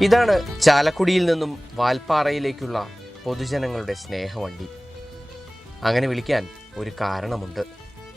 ഇതാണ് ചാലക്കുടിയിൽ നിന്നും വാൽപ്പാറയിലേക്കുള്ള പൊതുജനങ്ങളുടെ സ്നേഹവണ്ടി. അങ്ങനെ വിളിക്കാൻ ഒരു കാരണമുണ്ട്.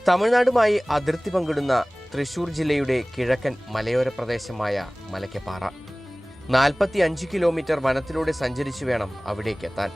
തമിഴ്നാടുമായി അതിർത്തി പങ്കിടുന്ന തൃശൂർ ജില്ലയുടെ കിഴക്കൻ മലയോര പ്രദേശമായ മലയ്ക്കപ്പാറ നാൽപ്പത്തി അഞ്ച് കിലോമീറ്റർ വനത്തിലൂടെ സഞ്ചരിച്ചു വേണം അവിടേക്ക് എത്താൻ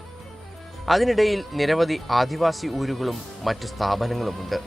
അതിനിടയിൽ നിരവധി ആദിവാസി ഊരുകളും മറ്റു സ്ഥാപനങ്ങളുമുണ്ട്.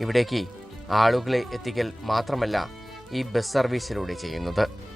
ഇവിടേക്ക് ആളുകളെ എത്തിക്കൽ മാത്രമല്ല ഈ ബസ് സർവീസിലൂടെ ചെയ്യുന്നത്.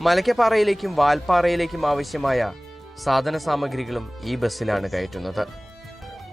മലയ്ക്കപ്പാറയിലേക്കും വാൽപ്പാറയിലേക്കും ആവശ്യമായ സാധന സാമഗ്രികളും ഈ ബസ്സിലാണ് കയറ്റുന്നത്.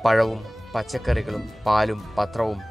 പഴവും പച്ചക്കറികളും പാലും പത്രവും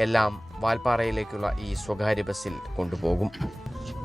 എല്ലാം വാൽപ്പാറയിലേക്കുള്ള ഈ സ്വകാര്യ ബസ്സിൽ കൊണ്ടുപോകും.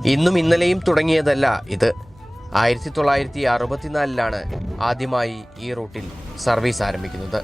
ഇന്നും ഇന്നലെയും തുടങ്ങിയതല്ല ഇത്. ആയിരത്തി തൊള്ളായിരത്തി അറുപത്തിനാലിലാണ് ആദ്യമായി ഈ റൂട്ടിൽ സർവീസ് ആരംഭിക്കുന്നത്.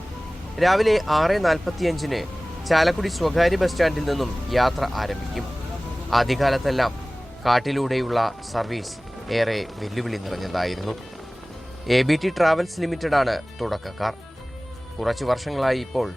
രാവിലെ ആറ് നാൽപ്പത്തിയഞ്ചിന് ചാലക്കുടി സ്വകാര്യ ബസ് സ്റ്റാൻഡിൽ നിന്നും യാത്ര ആരംഭിക്കും. ആദ്യകാലത്തെല്ലാം കാട്ടിലൂടെയുള്ള സർവീസ് ഏറെ വെല്ലുവിളി നിറഞ്ഞതായിരുന്നു. എ ബി ടി ട്രാവൽസ് ലിമിറ്റഡാണ് തുടക്കക്കാർ. കുറച്ച് വർഷങ്ങളായി ഇപ്പോൾ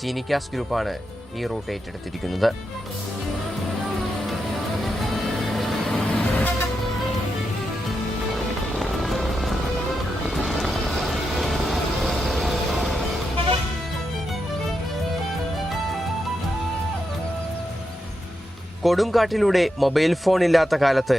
ചീനിക്കാസ് ഗ്രൂപ്പാണ് ഈ റൂട്ട് ഏറ്റെടുത്തിരിക്കുന്നത്. കൊടുംകാട്ടിലൂടെ മൊബൈൽ ഫോൺ ഇല്ലാത്ത കാലത്ത്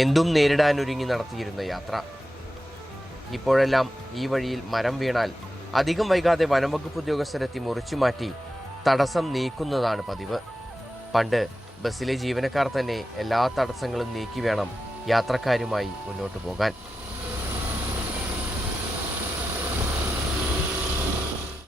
എന്തും നേരിടാൻ ഒരുങ്ങി നടത്തിയിരുന്ന യാത്ര. ഇപ്പോഴെല്ലാം ഈ വഴിയിൽ മരം വീണാൽ അധികം വൈകാതെ വനംവകുപ്പ് ഉദ്യോഗസ്ഥരെത്തി മുറിച്ചു മാറ്റി തടസ്സം നീക്കുന്നതാണ് പതിവ്. പണ്ട് ബസ്സിലെ ജീവനക്കാർ തന്നെ എല്ലാ തടസ്സങ്ങളും നീക്കി വേണം യാത്രക്കാരുമായി മുന്നോട്ട് പോകാൻ.